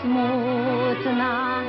смутно.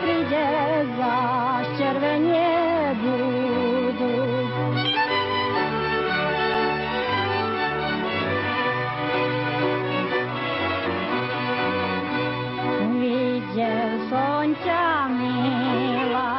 príde za červenie budú. Videl som ťa, milá,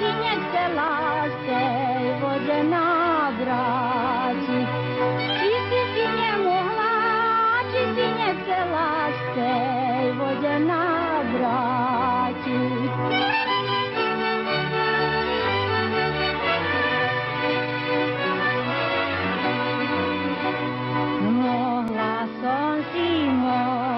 Nechcela z tej vode nabrať